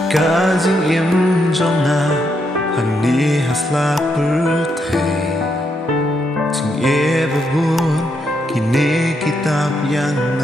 아직까진 임정나 하니 하슬라플 테 징예 부분 기네 기탑 양나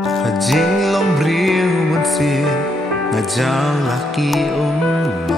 하징 롬브리우 문시 나장 라키 엄마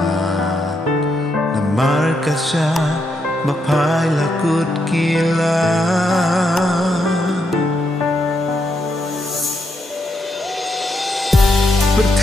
나마르카샤 마파일라 굿길라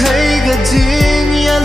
Berthei ga jing ya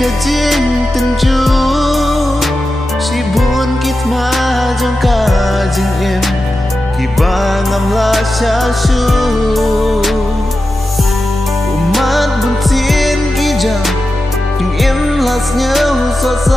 ga jing từng chu Si buồn kít ma trong cả jing em Ki ba Umat bun tin ki jam Yung em las nhau so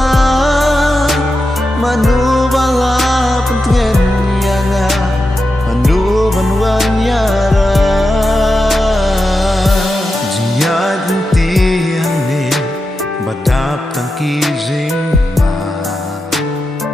Badap tang ki jing ma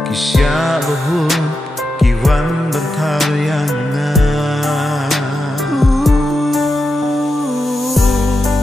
Ki siya bahun Ki wan bantar yang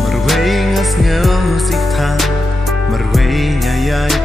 Marway ngas ngau sik thang Marway nyayay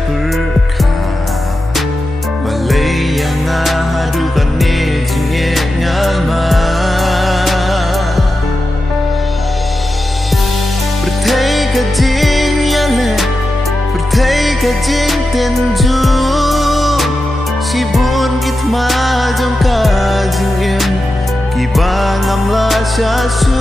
ba ngam la sha su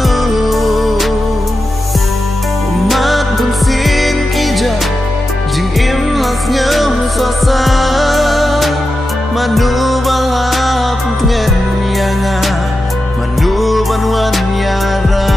Umat bun sin ki ja Jing em las nyam so sa Manu bala pentengen yang nga Manu banwan yara.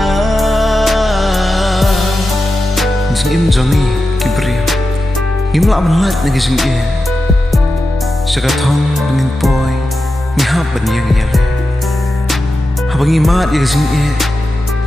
Jing im jongi kibriyo Ngim la man lat nagi jing Saka thong ngin poi Ngi hap ban yang Habang imat ya jing e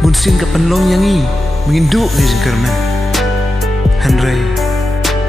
Bun sin ka panlong yang i Mengin du ngi jing kermen Hanray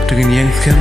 Dengan yang thiam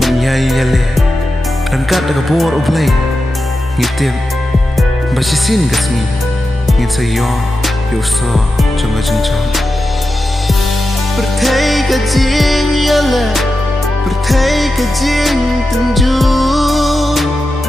Menyai yale Rangkat daga ublay Ngitim Basisin gasmi Ngin sayo Yo so Jonga jing jong Berthei ka jing yale Berthei ka jing tenju.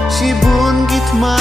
Si bun git ma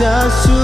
la sha su.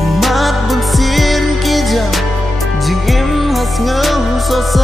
Umat bun sin ki jam Jing em has ngau so sa Manu